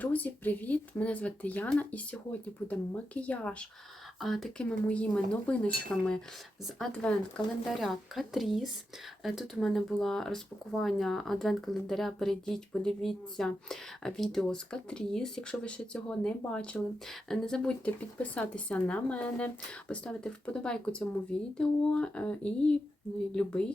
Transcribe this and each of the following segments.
Друзі, привіт! Мене звати Яна, і сьогодні буде макіяж а, такими моїми новиночками з адвент-календаря Катріс. Е, Тут у мене було розпакування адвент-календаря. Перейдіть, подивіться е, відео з Катріс, якщо ви ще цього не бачили. Е, Не забудьте підписатися на мене, поставити вподобайку цьому відео е, і ну, любий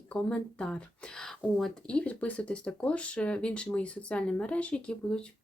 коментар. От, І підписуйтесь також в інші мої соціальні мережі, які будуть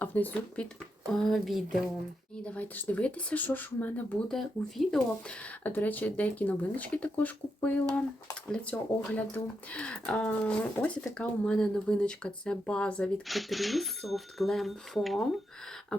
а внизу під відео. І давайте ж дивитися, що ж у мене буде у відео. До речі, деякі новиночки також купила для цього огляду. Ось така у мене новиночка це база від Catrice Soft Glam Foam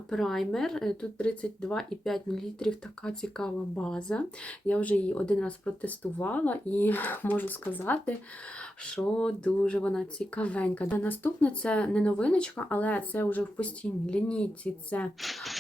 праймер. Е, Тут 32,5 мл, така цікава база. Я вже її один раз протестувала і можу сказати, що дуже вона цікавенька. А наступне це не новиночка, але це вже в постійній лінійці. Це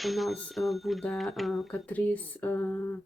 у нас е, буде е, Catrice е,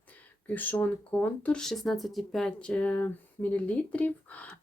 Cushion Contour 16,5 мл.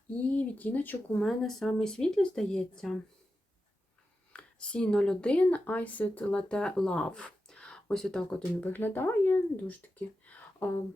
І відтіночок у мене саме світлий, здається. C01 Iced Latte Love. Ось отак от він виглядає. Дуже таки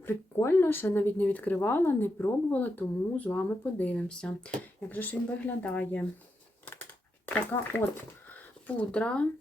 прикольно, ще навіть не відкривала, не пробувала, тому з вами подивимося, як же ж він виглядає. Така от пудра.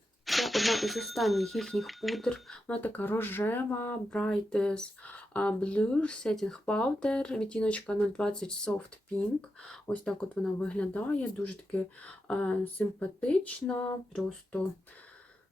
Це одна із останніх їхніх пудр. Вона така рожева, Brightest Blue Setting Powder, відтіночка 020 Soft Pink. Ось так от вона виглядає. Дуже таки е, симпатична. Просто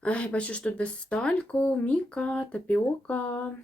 е, бачу, що тут без стальку, міка, тапіока.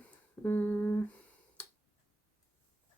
М,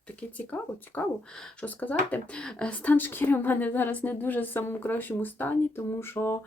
Таке цікаво, цікаво, що сказати. Е, Стан шкіри в мене зараз не дуже в самому кращому стані, тому що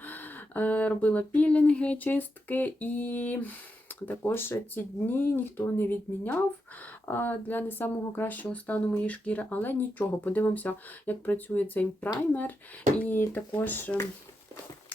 е, робила пілінги, чистки, і також ці дні ніхто не відміняв е, для не самого кращого стану моєї шкіри, але нічого. Подивимося, як працює цей праймер. І також. е,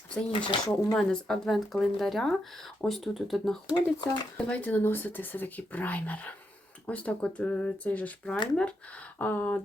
все інше, що у мене з адвент-календаря, ось тут тут знаходиться. Давайте наносити все-таки праймер. Ось так от е, цей же ж праймер.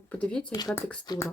Подивіться, яка текстура.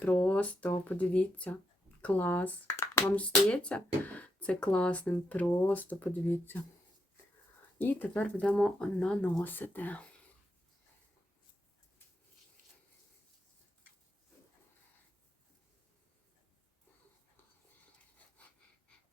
Просто подивіться. Клас. Вам здається? Це класним. Просто подивіться. І тепер будемо наносити.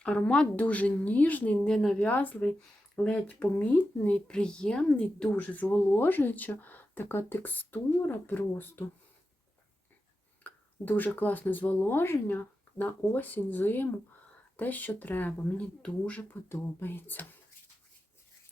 Аромат дуже ніжний, ненав'язливий, ледь помітний, приємний, дуже зволожуюча. Така текстура просто. Дуже класне зволоження на осінь, зиму. Те, що треба. Мені дуже подобається.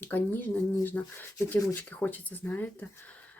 Така ніжна, ніжна. Ті ручки хочеться, знаєте,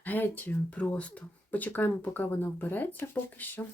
геть просто. Почекаємо, поки вона вбереться поки що.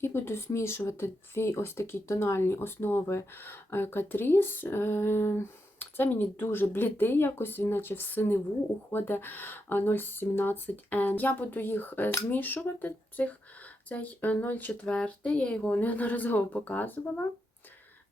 І буду змішувати дві ось такі тональні основи Catrice. Е, Це мені дуже блідий, якось, він наче в синеву уходить 0,17N. Я буду їх е, змішувати, цих, цей 0,4, я його неодноразово показувала.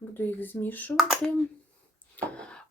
Буду їх змішувати.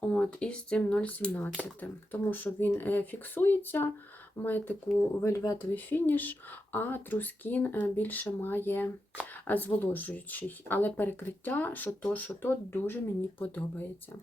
От, І з цим 0,17. Тому що він е, фіксується, має таку вельветовий фініш, а Skin більше має е, зволожуючий. Але перекриття, що то, що то, дуже мені подобається.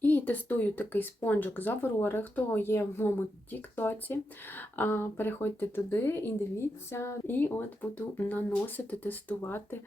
І тестую такий спонжик з Аврори. Хто є в моєму тіктоці, переходьте туди і дивіться. І от буду наносити, тестувати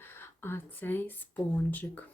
цей спонжик.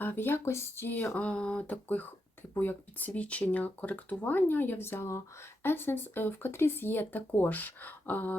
В якості таких, типу, як підсвічення коректування, я взяла Essence. Е, В Catrice є також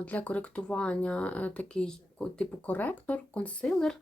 для коректування е, такий типу коректор, консилер.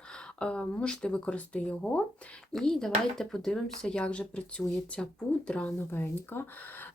Можете використати його. І давайте подивимося, як же працює ця пудра новенька.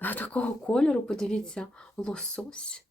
Е, Такого кольору, подивіться, лосось.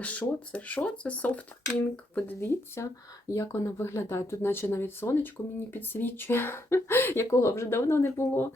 Що це? Що це? Soft Pink. Подивіться, як вона виглядає. Тут, наче навіть сонечко мені підсвічує, якого вже давно не було.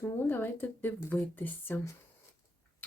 Тому давайте дивитися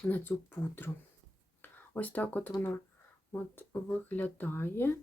на цю пудру. Ось так от вона от виглядає.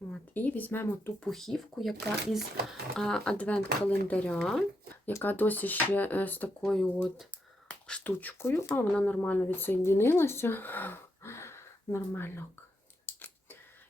От, і візьмемо ту пухівку, яка із адвент-календаря, яка досі ще е, з такою от штучкою. А, вона нормально відсоєдинилася. Нормально.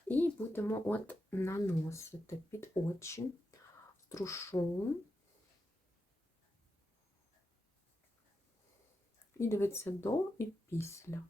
І будемо от наносити під очі, струшу. І дивитися до і після.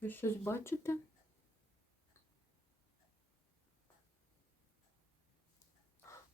Ви щось бачите?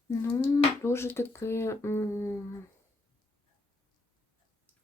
Ну, дуже таки.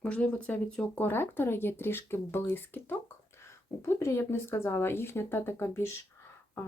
Можливо, це від цього коректора є трішки блискіток. У пудрі я б не сказала, їхня та така більш. А,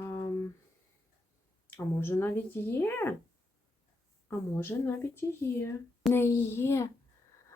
а може навіть є? А може навіть і є. В неї є.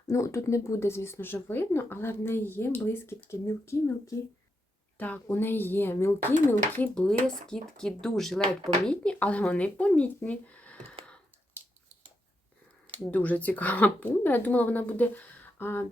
Ну, тут не буде, звісно ж, видно, але в неї є блискітки, мілкі-мілкі. Так, у неї є мілкі-мілкі блискітки, дуже ледь помітні, але вони помітні. Дуже цікава пудра. Я думала, вона буде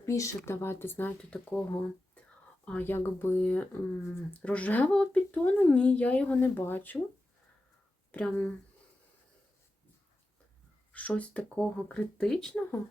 більше давати, знаєте, такого а, якби рожевого підтону. Ні, я його не бачу. Прям щось такого критичного.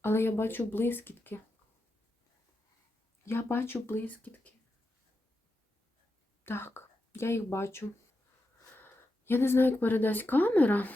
Але я бачу блискітки. Я бачу блискітки. Так, я їх бачу. Я не знаю, як передасть камера.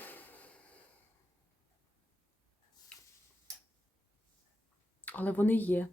Але вони є.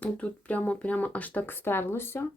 Тут прямо прямо аж так стерлося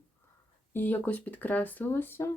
і якось підкреслилося.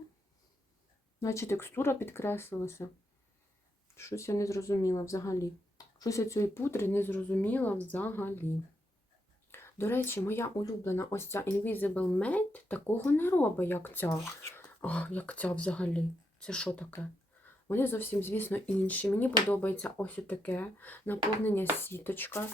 Наче текстура підкреслилася. Щось я не зрозуміла взагалі. Щось я цієї пудри не зрозуміла взагалі. До речі, моя улюблена ось ця Invisible Matte такого не робить, як ця. О, як ця взагалі. Це що таке? Вони зовсім, звісно, інші. Мені подобається ось таке наповнення сіточка.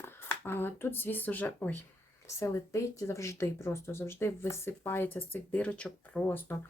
Тут, звісно вже, ой, все летить завжди, просто завжди висипається з цих дирочок просто.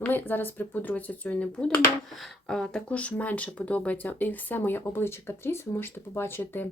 Ми зараз припудрюватися цього не будемо. Також менше подобається. І все моє обличчя Катріс ви можете побачити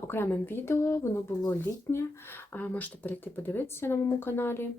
окремим відео. Воно було літнє. Можете перейти подивитися на моєму каналі.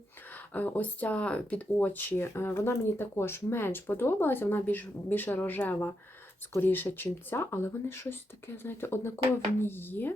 Ось ця під очі, е, вона мені також менш подобалася, вона більш, більше рожева, скоріше, чим ця, але вони щось таке, знаєте, однакове в ній є.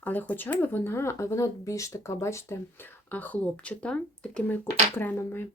Але хоча б вона, вона більш така, бачите, хлопчата, такими окремими,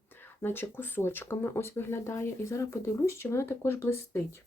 наче кусочками ось виглядає. І зараз подивлюсь, чи вона також блистить.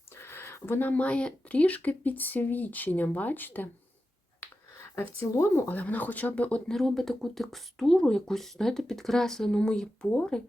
Вона має трішки підсвічення, бачите? Е, В цілому, але вона хоча б от не робить таку текстуру, якусь, знаєте, підкреслену мої пори.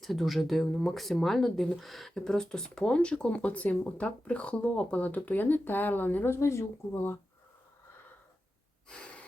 Це дуже дивно, максимально дивно. Я просто спонжиком оцим отак прихлопала. Тобто я не терла, не розвазюкувала.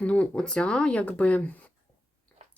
Ну, оця, якби,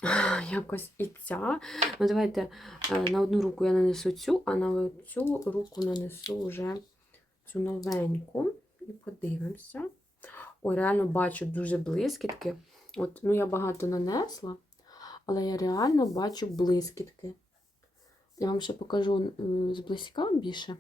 якось і ця. Ну, давайте е, на одну руку я нанесу цю, а на цю руку нанесу вже цю новеньку. І подивимося. Ой, реально бачу дуже блискітки. От, ну, я багато нанесла, але я реально бачу блискітки. Я вам ще покажу зблизька більше,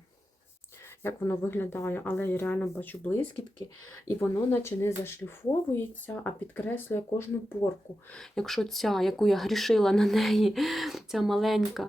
як воно виглядає, але я реально бачу блискітки, і воно наче не зашліфовується, а підкреслює кожну порку. Якщо ця, яку я грішила на неї, ця маленька, е,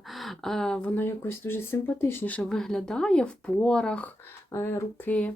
вона якось дуже симпатичніше виглядає в порах е, руки,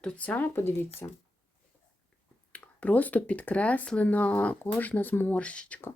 то ця, подивіться, просто підкреслена кожна зморщичка.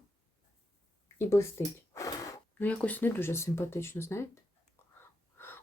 І блистить. Ну, якось не дуже симпатично, знаєте?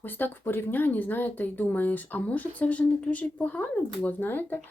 Ось так в порівнянні, знаєте, і думаєш, а може це вже не дуже погано було, знаєте?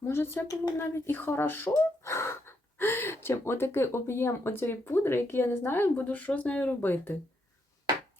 Може це було навіть і хорошо, чим отакий об'єм оцієї пудри, який я не знаю, буду що з нею робити.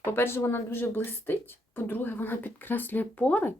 По-перше, вона дуже блистить, по-друге, вона підкреслює пори.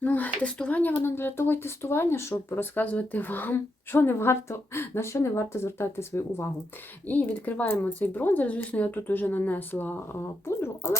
Ну, тестування воно для того й тестування, щоб розказувати вам, що не варто, на що не варто звертати свою увагу. І відкриваємо цей бронзер. Звісно, я тут вже нанесла пудру, але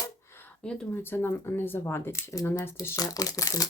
я думаю, це нам не завадить нанести ще ось такий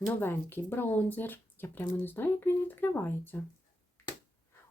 новенький бронзер. Я прямо не знаю, як він відкривається.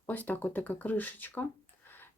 Ось так от така кришечка.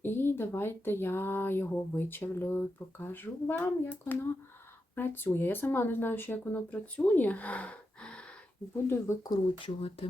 І давайте я його вичавлю і покажу вам, як воно працює. Я сама не знаю, ще як воно працює. І буду викручувати.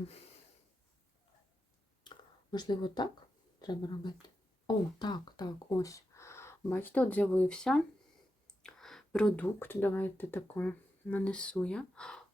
Можливо, так треба робити? О, так, так, ось. Бачите, от з'явився продукт. Давайте таку нанесу я.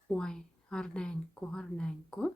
Ой, гарненько, гарненько.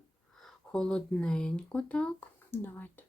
Холодненько, так. Давайте.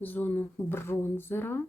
Зону бронзера.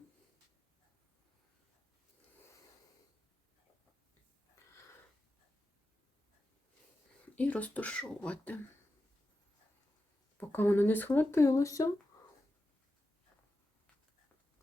І розташовувати. Поки воно не схватилося,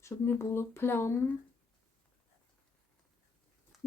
щоб не було плям.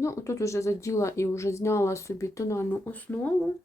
Ну, тут вже заділа і вже зняла собі тональну основу.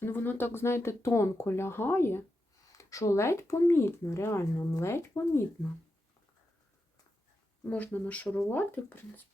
Ну, воно так, знаєте, тонко лягає, що ледь помітно, реально, ледь помітно. Можна нашарувати, в принципі.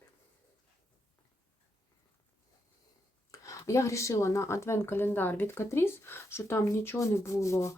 Я грішила на адвент-календар від Катріс, що там нічого не було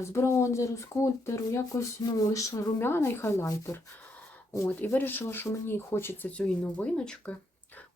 з бронзеру, скульптеру, якось ну, лише румяна і хайлайтер. От, І вирішила, що мені хочеться цієї новиночки.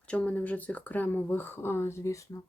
Хоча в мене вже цих кремових, звісно,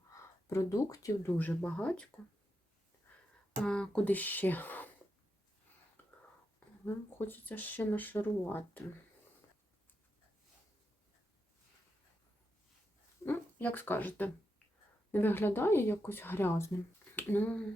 продуктів дуже багатько. Куди ще? Хочеться ще нашарувати. Ну, як скажете виглядає якось грязним. Ну,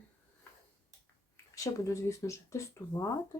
ще буду, звісно ж, тестувати.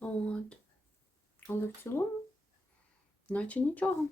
От. Але в цілому, наче нічого.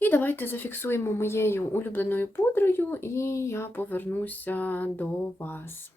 І давайте зафіксуємо моєю улюбленою пудрою, і я повернуся до вас.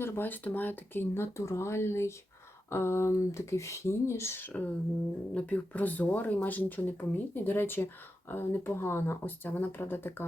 Бронзер, бачите, має такий натуральний ем, такий фініш, ем, напівпрозорий, майже нічого не помітний. До речі, е, непогана ось ця. Вона, правда, така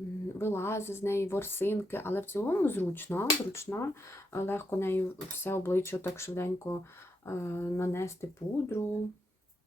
м, вилазить з неї ворсинки, але в цілому зручна, зручна, е, легко нею все обличчя так швиденько е, нанести пудру.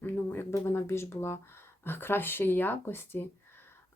Ну, якби вона більш була кращої якості.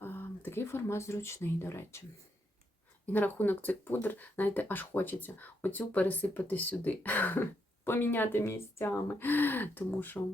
Е, такий формат зручний, до речі. І на рахунок цих пудр, знаєте, аж хочеться оцю пересипати сюди, поміняти місцями. Тому що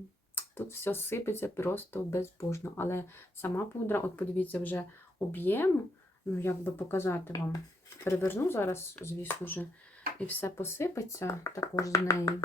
тут все сипеться просто безбожно. Але сама пудра, от подивіться, вже об'єм, ну, як би показати вам. Переверну зараз, звісно ж, і все посипеться також з неї.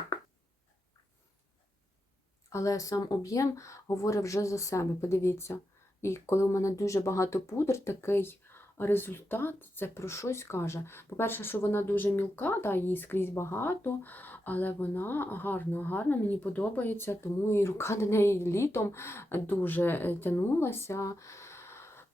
Але сам об'єм говорить вже за себе, подивіться. І коли у мене дуже багато пудр, такий результат це про щось каже. По-перше, що вона дуже мілка, да, її скрізь багато, але вона гарна, гарна, мені подобається, тому і рука на неї літом дуже тянулася.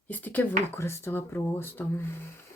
І стільки використала просто.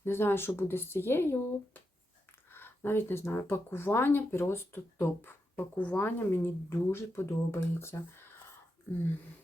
Не знаю, що буде з цією. Навіть не знаю, пакування просто топ. Пакування мені дуже подобається.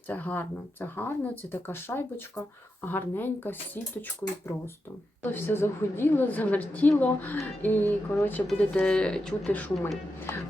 Це гарно, це гарно, це така шайбочка, гарненька, з сіточкою просто. Все загуділо, завертіло і, коротше, будете чути шуми.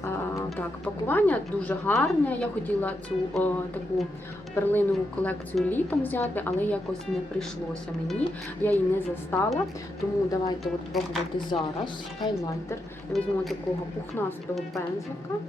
А, так, пакування дуже гарне. Я хотіла цю о, таку перлинову колекцію літом взяти, але якось не прийшлося мені. Я її не застала, тому давайте от пробувати зараз. Хайлайтер. Я візьму такого пухнастого пензлика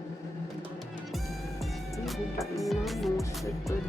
наносити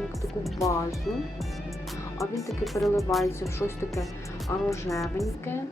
як таку базу, а він таки переливається в щось таке рожевеньке,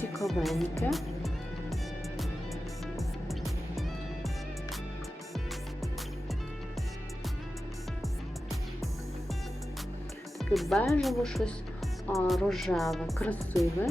цікавеньке. Таке бежево щось рожеве, красиве.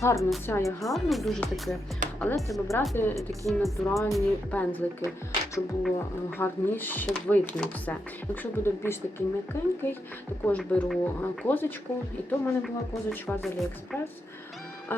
Гарно сяє гарно, дуже таке але треба брати такі натуральні пензлики, щоб було е, гарніше видно все. Якщо буде більш такий м'якенький, також беру е, козочку, і то в мене була козочка з Aliexpress.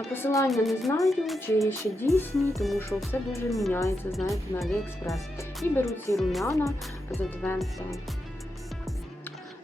Посилання не знаю, чи ще дійсні, тому що все дуже міняється, знаєте, на Aliexpress. І беру ці румяна з Advent,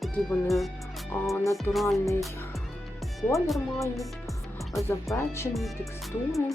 які вони натуральний колір мають, запечені текстури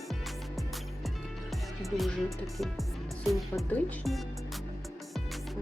дуже такі симпатичні.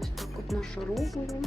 Ось так от нашаровую.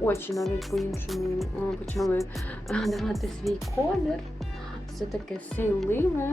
Очі навіть по-іншому почали давати свій колір. Все таке силиве.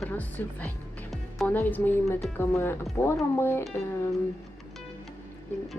Красивеньке. Навіть з моїми такими порами. ем,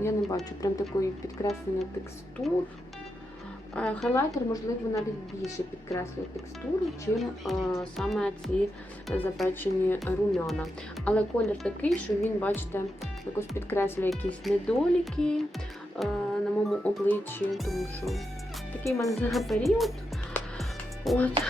я не бачу прям такої підкреслення текстур. Е, Хайлайтер, можливо, навіть більше підкреслює текстуру, чим е, саме ці запечені румяна. Але колір такий, що він, бачите, якось підкреслює якісь недоліки е, на моєму обличчі, тому що такий в мене період. От,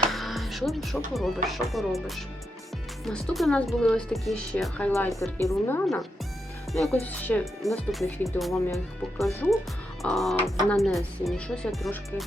що, що поробиш, що поробиш. Наступне у нас були ось такі ще хайлайтер і румяна. Ну, якось ще в наступних відео вам я їх покажу в нанесенні. Щось я трошки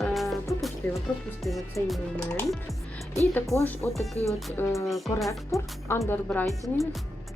е, пропустила, пропустила цей момент. І також от такий от е, коректор Under Brightening.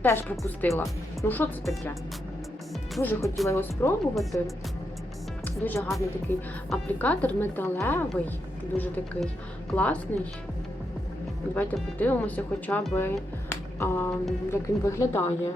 Теж пропустила. Ну що це таке? Дуже хотіла його спробувати. Дуже гарний такий аплікатор, металевий, дуже такий класний. Давайте подивимося хоча б, а, як він виглядає.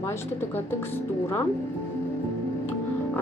Бачите, така текстура.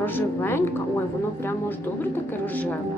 Рожевенька. Ой, воно прямо аж добре таке рожеве.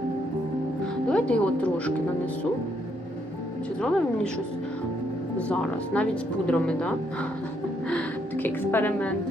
Давайте його трошки нанесу. Чи зробимо мені щось зараз? Навіть з пудрами, так? Такий експеримент.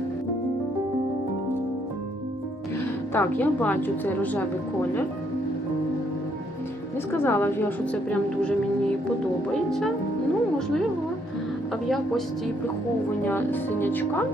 Так, я бачу цей рожевий колір. Не сказала я, що це прям дуже мені подобається. Ну, можливо, в якості приховування синячка.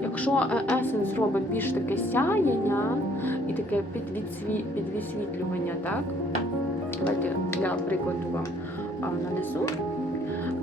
Якщо есенс робить більш таке сяяння і таке підвісвітлювання, так? Давайте для прикладу вам нанесу,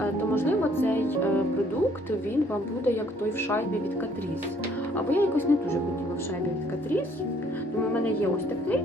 Е, то можливо цей е, продукт він вам буде як той в шайбі від Catrice. Або я якось не дуже хотіла в шайбі від Catrice, тому в мене є ось такий.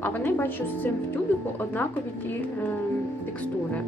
А вони бачу з цим в тюбіку однакові ті е, текстури.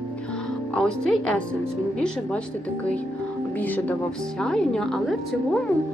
А ось цей есенс, він більше, бачите, такий більше давав сяєння, але в цілому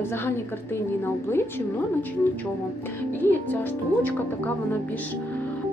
е, загальній картині на обличчі, ну наче нічого. І ця штучка така, вона більш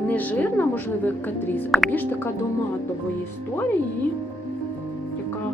не жирна, можливо, як катріс, а більш така до матової історії, яка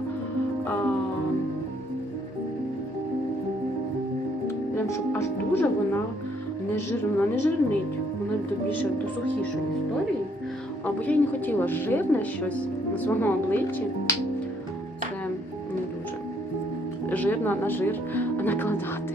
а, прям щоб аж дуже вона не жирна, вона не жирнить, вона більше до сухішої історії. Або я й не хотіла жирне щось на своєму обличчі. Це не дуже жирно на жир накладати.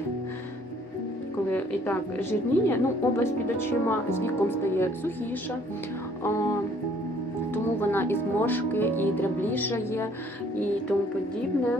Коли і так жирніє, ну, область під очима з віком стає сухіша, тому вона і зморшки, і драблішає, і тому подібне.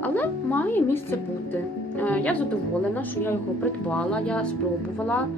Але має місце бути. Е, Я задоволена, що я його придбала, я спробувала.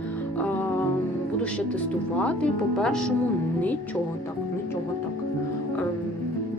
Буду ще тестувати. По-першому, нічого так, нічого так. Е,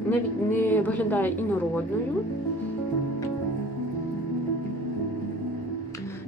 Не, не виглядає інородною.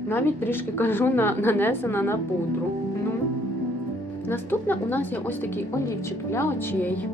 Навіть трішки кажу, на, нанесена на пудру. Ну. Наступне у нас є ось такий олівчик для очей.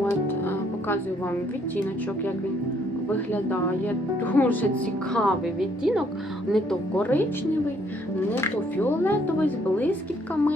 От, е, показую вам відтіночок, як він виглядає. Дуже цікавий відтінок. Не то коричневий, не то фіолетовий з блискітками.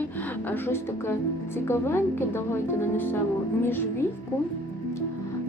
Е, Щось таке цікавеньке. Давайте нанесемо між віку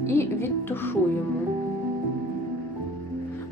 і відтушуємо.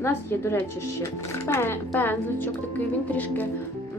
У нас є, до речі, ще пе- пензличок такий, він трішки,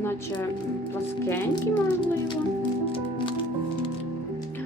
наче пласкенький, можливо.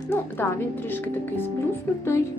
Ну, так, да, він трішки такий сплюснутий.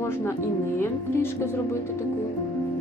Можна і ним трішки зробити таку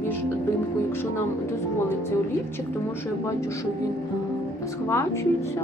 більш димку, якщо нам дозволить цей олівчик, тому що я бачу, що він схвачується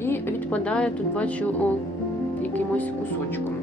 і відпадає тут, бачу, о, якимось кусочком.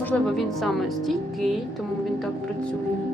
Можливо, він саме стійкий, тому він так працює.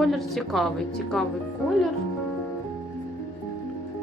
Колір цікавий, цікавий колір.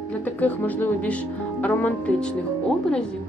Для таких, можливо, більш романтичних образів.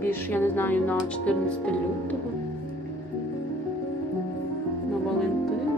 Більш, я не знаю, на 14 лютого. На Валентина.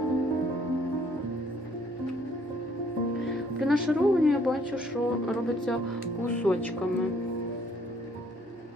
При нашаруванні я бачу, що робиться кусочками.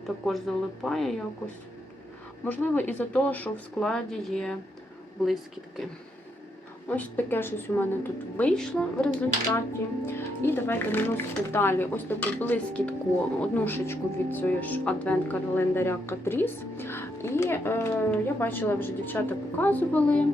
також залипає якось. Можливо, із-за того, що в складі є блискітки. Ось таке щось у мене тут вийшло в результаті. І давайте наносити далі ось таку блискітку, однушечку від цієї ж адвент-календаря Catrice. І е, я бачила, вже дівчата показували,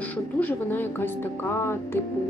що дуже вона якась така, типу,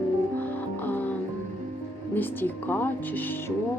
е, нестійка чи що.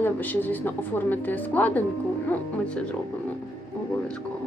Треба ще, звісно, оформити складинку. Ну, ми це зробимо обов'язково.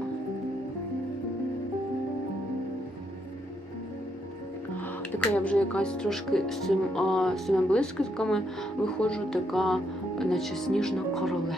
Така я вже якась трошки з, цим, з цими блискітками виходжу, така, наче сніжна королева.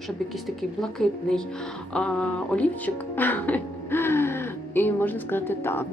Щоб якийсь такий блакитний а, олівчик. І можна сказати так.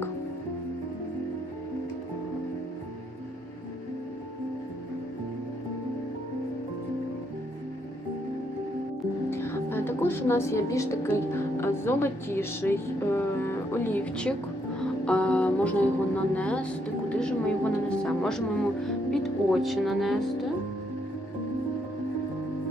Нас є більш такий е, золотіший е, олівчик. Е, Можна його нанести. Куди ж ми його нанесемо? Можемо йому під очі нанести.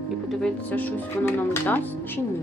І подивитися, щось воно нам дасть чи ні.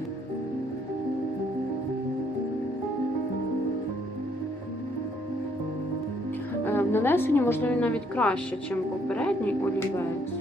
В нанесенні, можливо, навіть краще, ніж попередній олівець.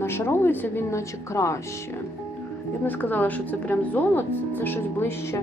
Нашаровується він наче краще. Я б не сказала, що це прям золото, це щось ближче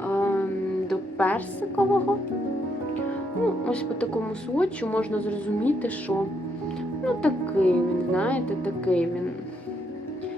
ем, до персикового. Ну, ось по такому сводчу можна зрозуміти, що ну такий він, знаєте, такий він.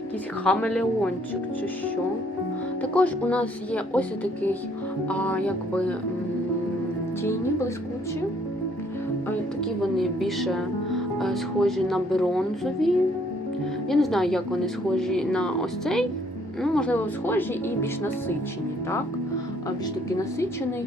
Якийсь хамелеончик чи що. Також у нас є ось такий, а, якби тіні блискучі. Е, Такі вони більше е, схожі на бронзові. Я не знаю, як вони схожі на ось цей. Ну, можливо, схожі і більш насичені, так? Більш такий насичений,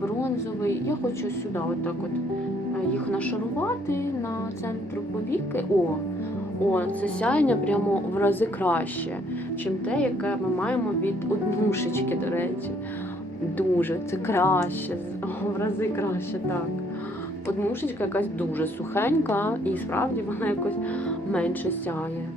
бронзовий. Я хочу сюди отак от е, їх нашарувати на центр повіки. О, о, це сяєння прямо в рази краще, чим те, яке ми маємо від однушечки, до речі. Дуже, це краще, в рази краще, так. Однушечка якась дуже сухенька, і справді вона якось менше сяє.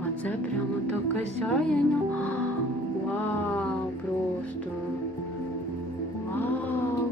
А це прямо таке сяєння. Вау, просто. Вау.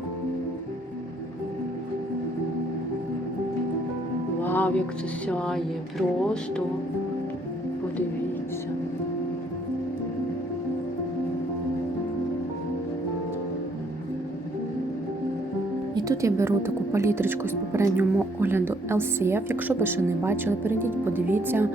Вау, як це сяє. Просто подивіться. Тут я беру таку палітрочку з попереднього огляду LCF. Якщо ви ще не бачили, перейдіть, подивіться.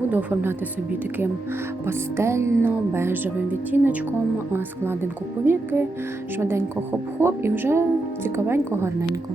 Буду оформляти собі таким пастельно-бежевим відтіночком, складинку повіки, швиденько хоп-хоп і вже цікавенько, гарненько.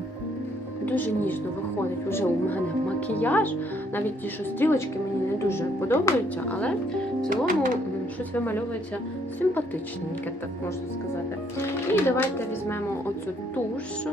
Дуже ніжно виходить вже у мене макіяж. Навіть ті, що стрілочки мені не дуже подобаються, але в цілому щось вимальовується симпатичненьке, так можна сказати. І давайте візьмемо оцю туш, е,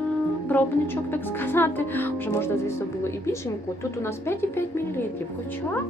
пробничок, так сказати. Вже можна, звісно, було і більшеньку. Тут у нас 5,5 мл. Хоча,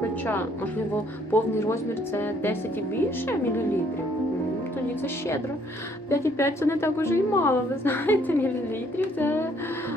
хоча, можливо, повний розмір це 10 і більше мілілітрів. Тоді це щедро. 5,5 це не так уже і мало, ви знаєте, мілілітрів. Це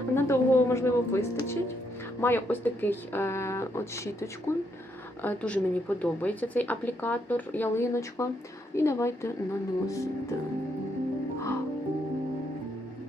надовго, можливо, вистачить. Маю ось такий е, от щіточку. Е, дуже мені подобається цей аплікатор, ялиночка. І давайте наносити.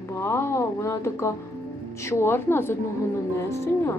Вау, вона така чорна з одного нанесення.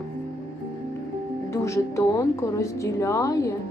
Дуже тонко розділяє.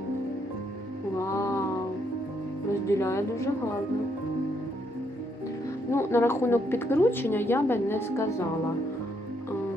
Вау! Розділяє дуже гарно. Ну, на рахунок підкручення я би не сказала. Ем,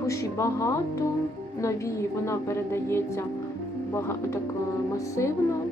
Туші багато, на вії вона передається так е, масивно.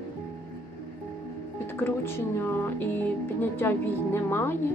Підкручення і підняття вій немає.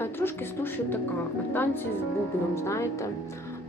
Е, Трошки з туші така, танці з бубном, знаєте.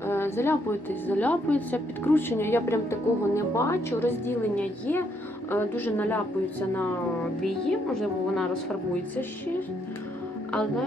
Е, Заляпуєтесь, заляпується. Підкручення я прям такого не бачу. Розділення є, е, дуже наляпується на вії, можливо, вона розфарбується ще. Але,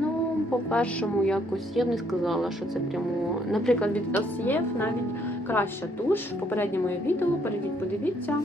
ну, по-першому, якось я б не сказала, що це прямо. Наприклад, від LCF навіть краща туш. Попереднє моє відео, перейдіть, подивіться.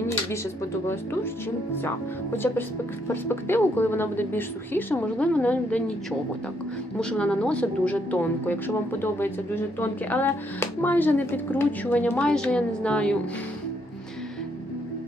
Мені більше сподобалась туш, чим ця. Хоча перспек- перспективу, коли вона буде більш сухіша, можливо, не буде нічого так. Тому що вона наносить дуже тонко. Якщо вам подобається дуже тонке, але майже не підкручування, майже я не знаю.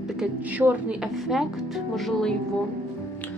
Таке чорний ефект, можливо.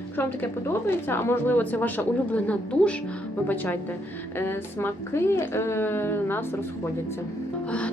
Якщо вам таке подобається, а можливо, це ваша улюблена туш, вибачайте, е, смаки е, нас розходяться.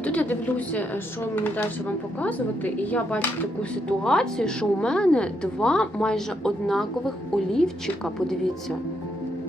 Тут я дивлюся, що мені далі вам показувати, і я бачу таку ситуацію, що у мене два майже однакових олівчика. Подивіться.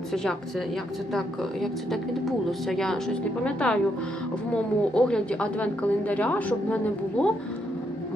Це як це, як це так, як це так відбулося? Я щось не пам'ятаю в моєму огляді адвент-календаря, щоб в мене було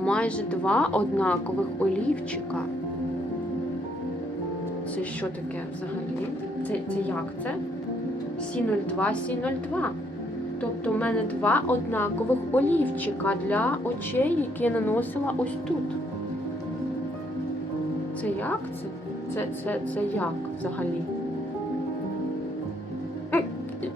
майже два однакових олівчика. Це що таке взагалі? Це, це як це? Сі02, Сі02. Тобто в мене два однакових олівчика для очей, які я наносила ось тут. Це як це? Це, це, це як взагалі?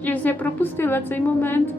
Щось я пропустила цей момент.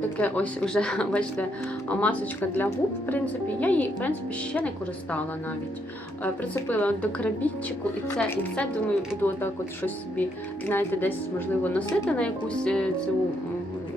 Таке ось уже, бачите, масочка для губ, в принципі, я її, в принципі, ще не користала навіть. Е, Прицепила до карабінчику, і це, і це, думаю, буду отак от щось собі, знаєте, десь можливо носити на якусь е, цю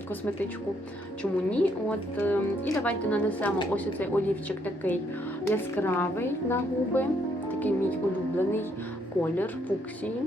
косметичку. Чому ні? От, е, і давайте нанесемо ось оцей олівчик такий яскравий на губи, такий мій улюблений колір фуксії.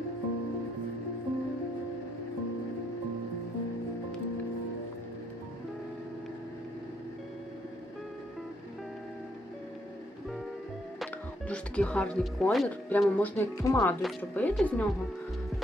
Дуже такий гарний колір. Прямо можна як помаду зробити з нього.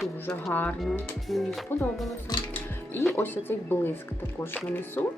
Дуже гарно. Мені сподобалося. І ось оцей блиск також нанесу.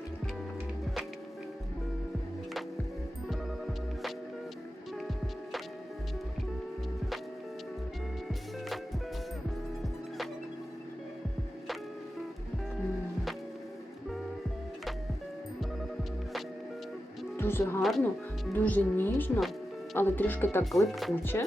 Дуже гарно, дуже ніжно, але трішки так липкуче.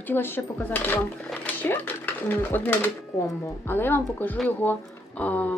Хотіла ще показати вам ще одне ліп-комбо, але я вам покажу його.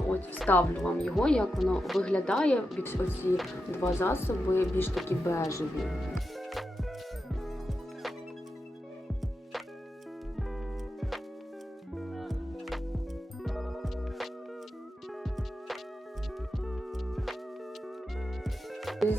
От вставлю вам його, як воно виглядає. Оці два засоби більш такі бежеві.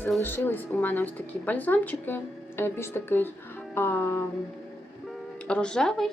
Залишились у мене ось такі бальзамчики, е, більш такий а, рожевий,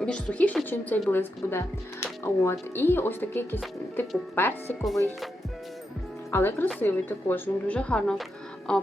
більш сухіший, чим цей блиск буде. От. І ось такий якийсь типу персиковий, але красивий також. Він дуже гарно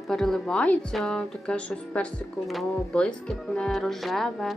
переливається. Таке щось персиково, блискітне, рожеве,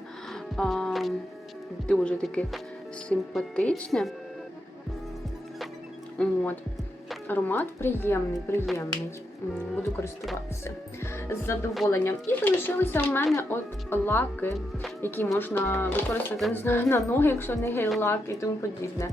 дуже таке симпатичне. От. Аромат приємний, приємний. Буду користуватися з задоволенням. І залишилися у мене от лаки, які можна використати не знаю, на ноги, якщо не гель-лак і тому подібне.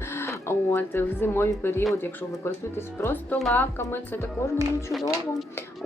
От в зимовий період, якщо ви користуєтесь просто лаками, це також дуже чудово.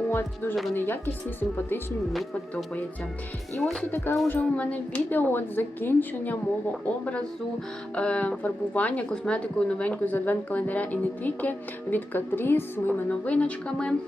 От дуже вони якісні, симпатичні, мені подобається. І ось таке вже у мене відео от закінчення мого образу е, фарбування косметикою новенькою з адвент-календаря і не тільки від Катріс з моїми новиночками.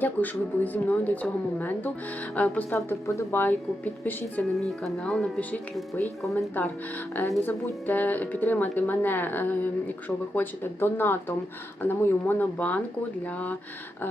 Дякую, що ви були зі мною до цього моменту. Е, Поставте вподобайку, підпишіться на мій канал, напишіть любий коментар. Е, Не забудьте підтримати мене, е, якщо ви хочете, донатом на мою монобанку для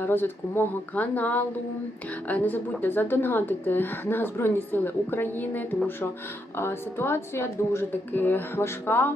розвитку мого каналу. Не забудьте задонатити на Збройні Сили України, тому що ситуація дуже таки важка.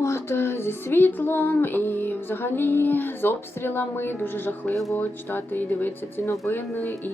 От е, зі світлом і взагалі з обстрілами дуже жахливо читати і дивитися ці новини і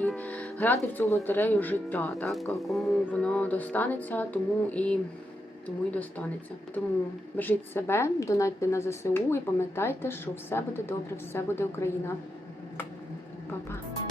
грати в цю лотерею життя. Так кому воно достанеться, тому і тому і достанеться. Тому бережіть себе, донатьте на ЗСУ і пам'ятайте, що все буде добре, все буде Україна. Па-па.